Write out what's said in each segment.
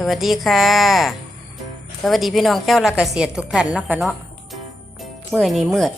สวัสดีค่ะ สวัสดีพี่น้องเจ้ารักเกษตรทุกท่านเนาะค่ะเนาะเมื่อนี้มืด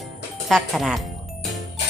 คักขนาด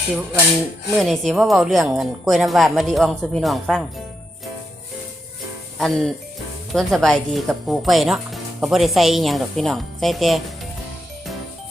สิวันเมื่อนี้สิมาเบาเรื่องเงินกล้วยน้ำว้ามะลิอองสุพี่น้องฟัง อันสวนสบายดีกับปลูกไว้เนาะก็บ่ได้ใส่อีหยังดอกพี่น้องใส่แต่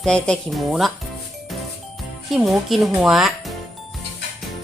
ใส่แต่ขี้หมูเนาะขี้หมูกินหัว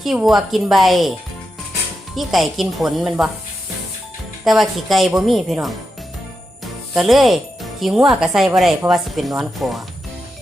ขี้วัวกินใบขี้ไก่กินผลมันบ่ แต่ว่าขี้ไก่บ่มีพี่น้อง ก็เลยขี้งัวก็ใส่บ่ได้เพราะว่าสิเป็นนอนกอ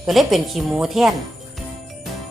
ก็เลยเป็นขี้หมูแทน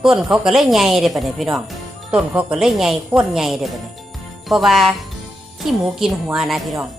ต้นเขาก็เลยใหญ่เด้ปะเนี่ยพี่น้อง ต้นเขาก็เลยใหญ่โค่นใหญ่เด้ปะเนี่ยเพราะว่าขี้หมูกินหัวนะพี่น้อง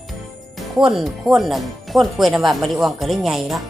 โค่นโค่นนั่นโค่นกล้วยน้ำว้ามะลิอ่องก็เลยใหญ่เนาะ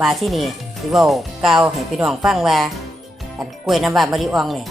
บาที่นี่สิเว้ากล่าให้พี่น้องฟังว่าอันกล้วยน้ำว้ามะลิอ่องเนี่ย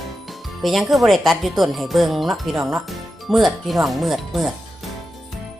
เป็นยังคือบ่ได้ตัดอยู่ต้นให้เบิ่งเนาะพี่น้องเนาะเมือดพี่น้องเมือดเมือด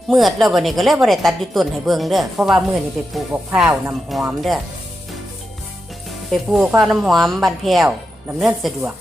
เมื่อแล้ววันนี้ก็เลยบ่ได้ตัดอยู่ต้นให้เบิ่งเด้อเพราะว่ามื่อนี้ไปปลูกบักพร้าวน้ำหอมเด้อไปปลูกข้าวน้ำหอมบ้านแพ้วดำเนินสะดวก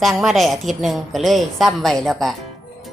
สร้างมาได้อาทิตย์หนึ่งก็เลยซ้ำไว้แล้วก็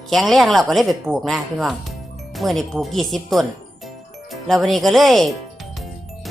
แข็งแรงเราก็เลยไปปลูกนะพี่น้องเมื่อนี้ปลูกยี่สิบต้นแล้ววันนี้ก็เลย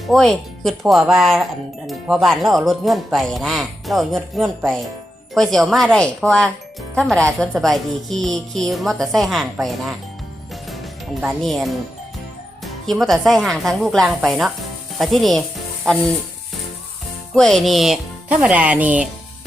โอ้ยคือพ่อว่าอันอันพ่อบ้านเราเอารถยนต์ไปนะเราเอารถยนต์ไปค่อยเสียวมาได้ เพราะว่าธรรมดาสวนสบายดีขี่ขี่มอเตอร์ไซค์ห่างไปนะ อันบานนี่อันขี่มอเตอร์ไซค์ห่างทางลูกลางไปเนาะแต่ที่นี่อันกล้วยนี่ธรรมดานี่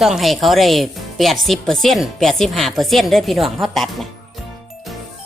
ต้องให้เขาได้แปดสิบเปอร์เซ็นต์แปดสิบห้าเปอร์เซ็นต์ด้วยพี่น้องเขาตัดนะ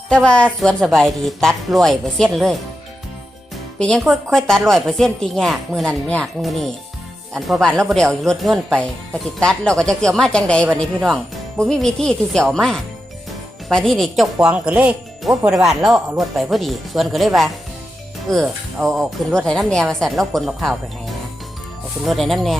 แต่ว่าสวนสบายดีตัดร้อยเปอร์เซ็นต์เลยเป็นยังค่อยค่อยตัดร้อยเปอร์เซ็นต์ตียากมือนั้นยากมือนี่อันพอบ้านเราบ่ได้เอารถยนต์ไปก็สิตัดเราก็จะเกี่ยวมาจังใดวันนี้พี่น้องบ่มีวิธีที่จะเอามาไปที่นี่เจ้าของก็เลย ว่าพยาบาลเราเอารถไปพอดี ส่วนก็เลยว่า เออเอาเอาขึ้นรถให้น้ำแน่มาสั่นเราขนมะพร้าวไปให้นะเอาขึ้นรถให้น้ำแน่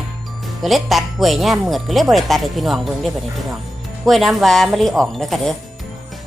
ก็เลยตัดกล้วยย่ามเมือดก็เลยบริตัดให้พี่น้องเบิ่งได้อบัดนี้พี่น้องกล้วยน้ำว้ามะลิอ่องเด้อค่ะเด้อ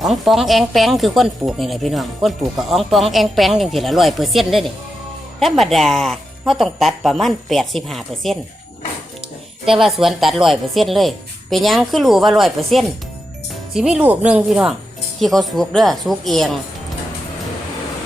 อ่องปองแองแปงคือคนปลูกนี่แหละพี่น้องคนปลูกก็อ่องปองแองแปงอย่างที่ละร้อยเปอร์เซ็นต์ได้เนี่ยธรรมดาเขาต้องตัดประมาณแปดสิบห้าเปอร์เซ็นต์แต่ว่าสวนตัดร้อยเปอร์เซ็นต์เลย เป็นยังคือรู้ว่าร้อยเปอร์เซ็นต์สิมีลูกหนึ่งพี่น้อง ที่เขาสุกเด้อสุกเอง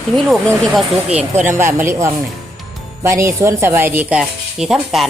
สิมีลูกหนึ่งที่เขาสุกเองกล้วยน้ำว้ามะลิอ่องเนี่ยบานี้สวนสบายดีกะที่ทำการ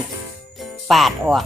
ปาดออก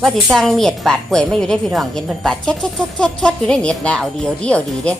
ว่าที่สร้างเมียดปาดกล้วยไม่อยู่ได้พี่น้องเห็นเพิ่นปาดเช็ดเช็ดเช็ดเช็ดเช็ดอยู่ในเน็ตนะเอาดีเอาดีเอาดีเด้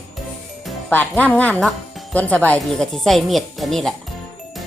ปาดงามงามเนาะสวนสบายดีกะที่ใส่เมียดอันนี้แหละ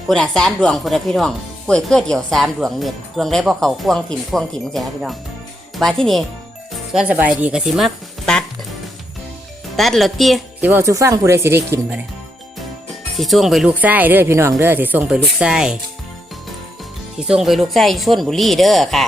คุณอะสามดวงคุณอะพี่น้องกล้วยเพื่อเดี่ยวสามดวงเมียดดวงได้พอเขาควงถิ่มควงถิ่มใช่ไหมพี่น้องบาที่นี่สวนสบายดีก็สิมาตัด ตัดแล้วเตี้ยสิเว่าสุฟังผู้ใดสิได้กินบ่เนี่ยสิส่งไปลูกไส้เด้อพี่น้องเด้อสิส่งไปลูกไส้สิส่งไปลูกไส้ส่วนบุรีเด้อค่ะ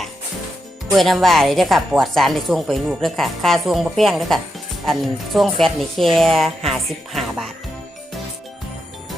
กล้วยน้ำว้าเลยเด้อค่ะปลอดสารได้ส่งไปลูกเด้อค่ะ ค่าส่งบ่แพงเด้อค่ะ อันส่งแฟตนี่แค่ห้าสิบห้าบาท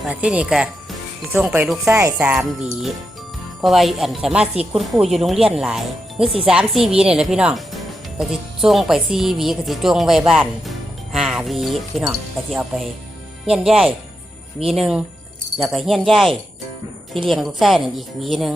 มาที่นี่ก็สิส่งไปลูกไส้สามหวีเพราะว่าอันสามารถสีคุณครูอยู่โรงเรียนหลายคือสีสามสี่หวีเนี่ยแหละพี่น้องก็สิส่งไปซีหวีก็สิจงไว้บ้าน หาวีพี่น้องก็สิเอาไปเฮียนย่ายวีหนึ่งแล้วก็เฮียนย่ายที่เลี้ยงลูกไส้นั่นอีกวีหนึ่ง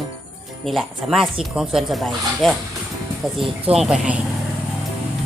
นี่แหละสามารถสิกของสวนสบายดีเด้อก็สิส่วงไปให้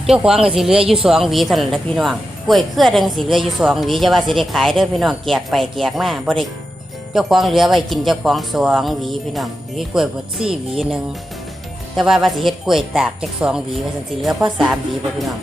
เจ้าของก็สิเหลืออยู่สองวีเท่านั้นและพี่น้องกล้วยเครือดังสิเหลืออยู่สองวีจะว่าสิได้ขายเด้อพี่น้องแกกไปแกกมาบ่ได้เจ้าของเหลือไว้กินเจ้าของสองหวีพี่น้องหวีกล้วยบดสี่หวีหนึ่งแต่ว่าว่าสิเฮ็ดกล้วยตากจากสองหวีว่าสันสิเหลือเพราะสามหวีบ่พี่น้อง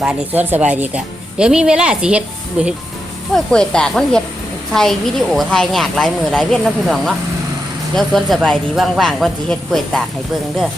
บ้านในสวนสบายดีกะเดี๋ยวมีเวลาสิเฮ็ดบ่เฮ็ดกล้ยกล้วยตากมันเฮ็ดถ่ายวิดีโอถ่ายยากหลายมือหลายเว้นเนาะพี่น้องเนาะเดี๋ยวสวนสบายดีว่างๆก่อนสิเฮ็ดกล้วยตากให้เบิ่งเด้อ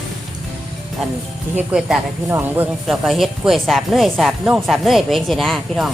อันสิเฮ็ดกล้วยตากให้พี่น้องเบิ่งแล้วก็เฮ็ดกล้วยสาบเนยสาบน่งสาบเนยไปเองสินะพี่น้อง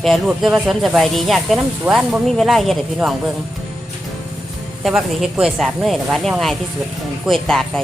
แปรรูปด้วยว่าสวนสบายดีอยากแต่น้ำสวนบ่มีเวลาเฮ็ดให้พี่น้องเบิ่งแต่ว่าสิเฮ็ดกล้วยสาบเนื่อยน่ะว่าแนวง่ายที่สุดกล้วยตากก็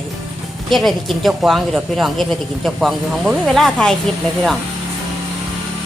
เฮ็ดไว้ที่กินเจ้าควางอยู่ดอกพี่น้องเฮ็ดไว้ที่กินเจ้าควางอยู่ของบ่มีเวลาถ่ายคลิปเลยพี่น้อง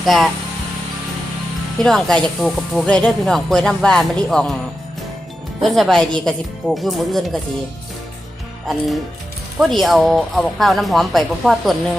ก็พี่น้องก็อยากปลูกก็ปลูกเลยเด้อพี่น้องกล้วยน้ำว้ามะลิอ่องเพิ่นสบายดีก็สิปลูกอยู่มื้ออื่นก็สิอันพอดีเอาเอาบักพร้าวน้ำหอมไปบ่พอต้นหนึง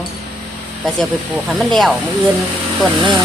ก็สิเอาไปปลูกให้มันแล้วมื้ออื่นต้นหนึง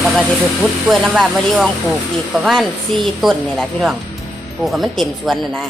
แล้วก็สิไปพุดกล้วยน้ำว้ามะลิอ่องปลูกอีกประมาณ4ต้นนี่แหละพี่น้องปลูกให้มันเต็มสวนน่ะนะ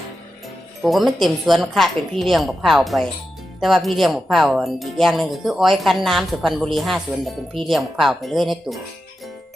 ปลูกให้มันเต็มสวนค่ะเป็นพี่เลี้ยงบักพร้าไป แต่ว่าพี่เลี้ยงบักพร้าอีกอย่างหนึ่งก็คืออ้อยคันน้ำสุพรรณบุรีห้าสวนแต่เป็นพี่เลี้ยงบักพร้าไปเลยในตู้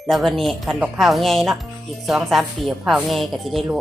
แล้ววันนี้คันบักพร้าวใหญ่เนาะอีกสองสามปีบกเผาไงก็สิได้รู้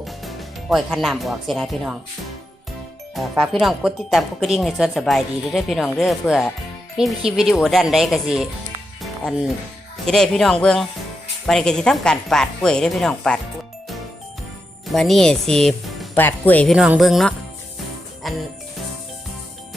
ปล่อยขันน้ำออกเสียนะพี่น้องฝากพี่น้องกดติดตามกดกระดิ่งในสวนสบายดีเด้อพี่น้องเด้อเพื่อมีคลิปวิดีโอด้านใดก็สิอันสิได้พี่น้องเบิ่งบัดนี้ก็สิทำการปาดกล้วยเด้พี่น้องปาดวยบัดนี้สิ ปาดกล้วยพี่น้องเบิ่งเนาะอัน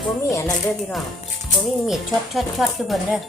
บ่มีอันนั้นเด้อพี่น้องบ่มีมีดช็อตช็อตช็อตคือเพิ่นเด้อ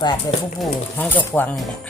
ปาดแบบผู้ๆของเจ้าของนี่แหละ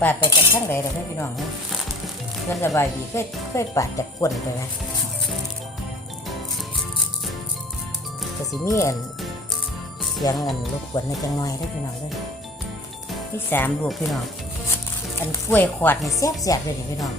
ปาดไปจากข้างใดเลยพี่น้องเพื่อนสบายดีเคยเคยปาดจากก้นไปนะก็สิมีอันเสียงอันรบกวนในจังหน่อยได้พี่น้องเลยที่สามลูกพี่น้อง อันกล้วยขวดนี่แซ่บแซ่บเลยนี่พี่น้อง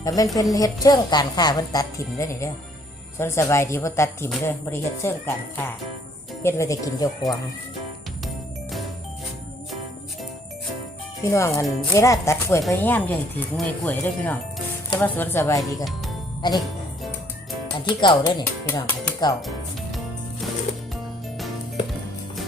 แต่มันเป็นเฮ็ดเชิงการค้าเพิ่นตัดถิ่มเด้อนี่เด้อส่วนสบายดีบ่ตัดถิ่มเด้อบ่ได้เฮ็ดเชิงการค้าเฮ็ดไว้แต่กินเจ้าของพี่น้องอันเวลาตัดกล้วยพยายามอย่าให้ถือหน่วยกล้วยเด้วยพี่น้องแต่ว่าสวนสบายดีกันอันนี้อันที่เก่าเด้วยเนี่ยพี่น้องอันที่เก่า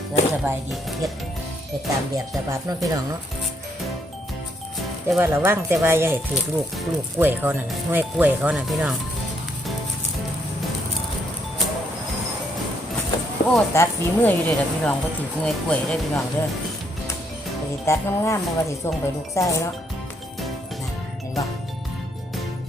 สวนสบายดีก็เฮ็ดไปตามแบบสบายเนาะพี่น้องเนาะ แต่ว่าระวังแต่ว่าอย่าให้ถือลูกลูกกล้วยเขานั่นน่ะหน่วยกล้วยเขาน่ะพี่น้อง โอ้ตัดฝีมืออยู่เลยนะพี่น้องก็ถือหน่วยกล้วยเด้พี่น้องเด้อปสิตัดงามๆมันก็สิส่งไปลูกไส้เนาะนะเห็นบ่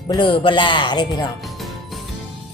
เบลอบลาเลยพี่น้อง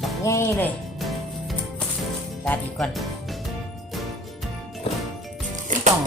บักง่ายเลยตัดอีกก่อนต้อง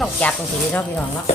ต้องจับตรงสีเนาะพี่น้องเนาะ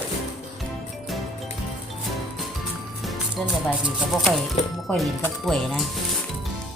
เรื่องสบายดีก็บ่ค่อยบ่ค่อยลินกับกล้วยนะ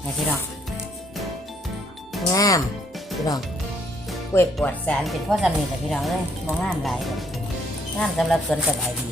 นะพี่น้องงามพี่น้องกล้วยปวดสารเป็นเพ่อสำนีแหละพี่น้องเลยมองงามหลายเลยงามสำหรับสวนสบายดี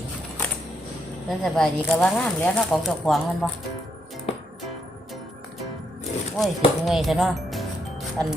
สวนสบายดีก็ว่างามแล้วเนาะของเจ้าของมันบ่โอ้ยถึงไงซะเนาะอัน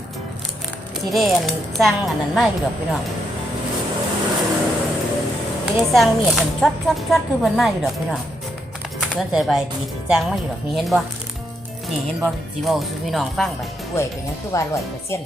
ที่ได้อันสร้างอันนั้นมาอยู่ดอกพี่น้องที่ได้สร้างเมียดอันช็อตช็อตช็อตคือเพิ่นมาอยู่ดอกพี่น้อง สวนสบายดีสิสร้างมาอยู่ดอกนี่เห็นบ่นี่เห็นบ่สิเว้าสู่พี่น้องฟังไปกล้วยเป็นยังคือว่า100%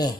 นี่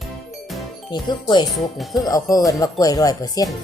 นี่คือกล้วยสุกนี่คือเอาเขาเอินว่ากล้วยร้อยเปอร์เซ็นต์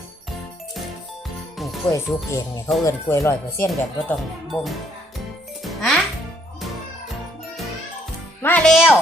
กล้วยสุกเองเนี่ยเขาเอินกล้วยร้อยเปอร์เซ็นต์แบบว่าต้องบ่มฮะมาเร็ว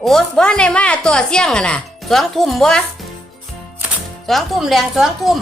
โอ้บ้านในมาตัวเสี่ยงอะนะสองทุ่มบ่สองทุ่มแรงสองทุ่ม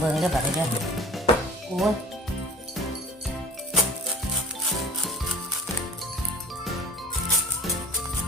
เบิ่งเด้อปาดให้เด้อโอ้ย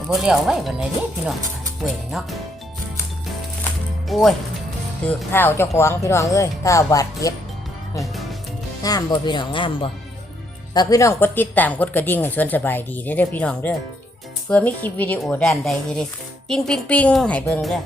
บ่เลี้ยวไว้บันไดเด้พี่น้องกล้วยเนาะโอ้ยถือข้าวเจ้าของพี่น้องเอ้ยข้าวบาดเจ็บงามบ่พี่น้องงามบ่ฝากพี่น้องกดติดตามกดกระดิ่งให้สวนสบายดีเด้อพี่น้องเด้อเพื่อมีคลิปวิดีโอด้านใดสิได้ปิ้งปิ้งปิ้งให้เบิ่งเด้อ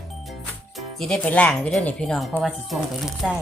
สิได้ไปล้างอยู่เด้อนี่พี่น้องเพราะว่าสิส่งไปลูกไส้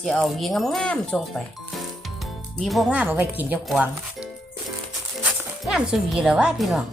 สิเอาวีงามๆส่งไปวีบ่งามเอาไว้กินเจ้าของงามสุวีแล้วว่าพี่น้อง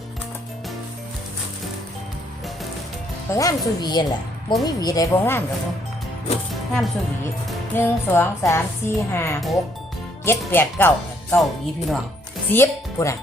ก็งามสุวีนแหละบ่มีวีใดบ่งามดอกงามสุวีหนึ่งสองสามสี่ห้าหกเจ็ดแปดเก้าเก้าวีพี่น้องสิบพูดน่ะ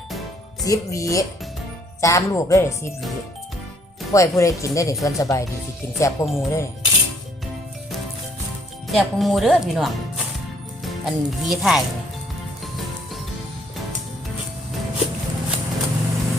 สิบวีสามลูกได้เลยสิบวีปล่อยผู้ใดกินได้เลยส่วนสบายดีสิกินแซ่บกว่าหมูได้เลย แซ่บกว่าหมูเด้อพี่น้อง อันวีไทย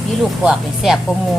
นี่ลูกกวกนี่แซ่บกว่าหมู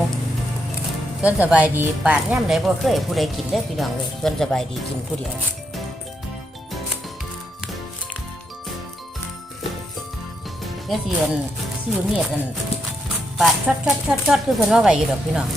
ส่วนสบายดีปาดย่ำใดบ่เคยผู้ใดกินได้อพี่น้องเลยส่วนสบายดีกินผู้เดียวเดี๋ยวสิอันซื้อเมียดอันปาดช็อตช็อตช็อตช็อตคือเพิ่นว่าไว้อยู่ดอกพี่น้อง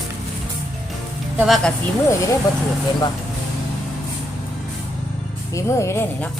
แต่ว่ากับฝีมืออยู่ได้บ่ถือเป็นบ่ ฝีมืออยู่ได้อนี่เนาะ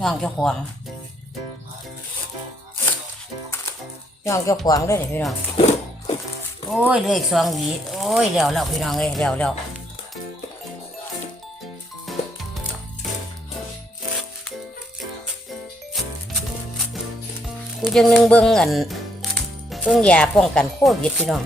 ย่องเจ้าของย่องเจ้าของได้อนี่พี่น้องโอ้ยเหลยอีกสองหวีโอ้ยเลี้ยวแล้วพี่น้องเอ้ยเลี้ยวแล้วกูจังนึงเบิ่งอันเบิ่งยาป้องกันโควิดพี่น้อง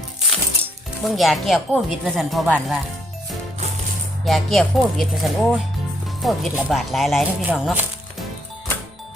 เบิ่งยาแก้โควิดมาสั่นพอบ้านว่ายาแก้โควิดมาสั่นโอ้ย โควิดระบาดหลายๆนะพี่น้องเนาะ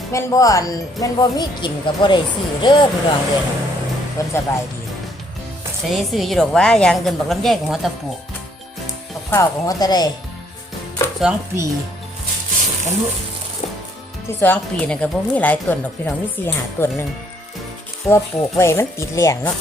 แม่นบ่อันแม่นบ่มีกินก็บ่ได้ซื้อเด้อพี่น้องเด้อคนสบายดีใช้ซื้ออยู่ดอกว่ายางเกินบักลำไยของหัวตะปูกับข้าวของหัวตะได้สองปีอายุที่สองปีนั่นก็บ่มีหลายต้นดอกพี่น้องมีสี่หาต้นหนึ่งเพราะว่าปลูกไว้มันติดแรงเนาะ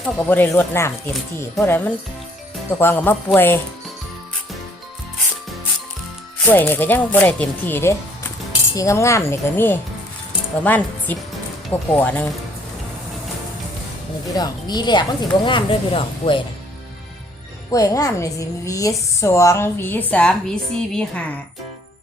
เขาก็บ่ได้รดน้ำเต็มที่เพราะอะไรมันตัวของก็มาป่วย ป่วยนี่ก็ยังบ่ได้เต็มที่เด้ที่งามๆนี่ก็มีประมาณสิบกว่าๆหนึงนี่พี่น้องวีแหลกมันสิบ่งามเด้วยพี่น้องกล้วยนะกล้วยงามนี่สิวีสองวีสามวีสี่วีห้า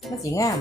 มันสิงาม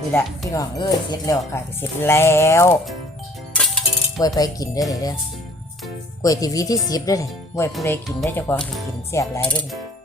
นี่แหละพี่น้องเอ้ยเสร็จแล้วค่ะเสร็จแล้วกล้วยไปกินเด้อนี่เด้อกล้วยทีวีที่สิบเด้อนี่กล้วยผู้ใดกินได้เจ้าของกินแซ่บหลายเด้อ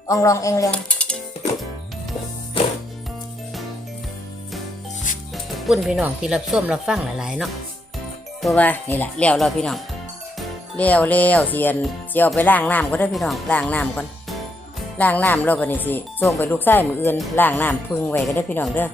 อ่องรองเองเลี้ยง คุณพี่น้องที่รับชมรับฟังหลายๆเนาะเพราะว่านี่แหละเลี้ยวเราพี่น้องเลี้ยวเลี้ยวเสียนเสียวไปล้างน้ำก็ได้อพี่น้องล้างน้ำก่อนล้างน้ำเราบัดนี้สิส่งไปลูกไส้มืออื่นล้างน้ำพึ่งไว้ก็ได้พี่น้องเด้อ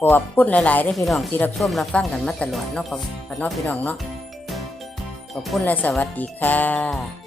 ขอบคุณหลายๆได้พี่น้องที่รับชมรับฟังกันมาตลอดเนาะขอบคุณเนาะพี่น้องเนาะขอบคุณและสวัสดีค่ะ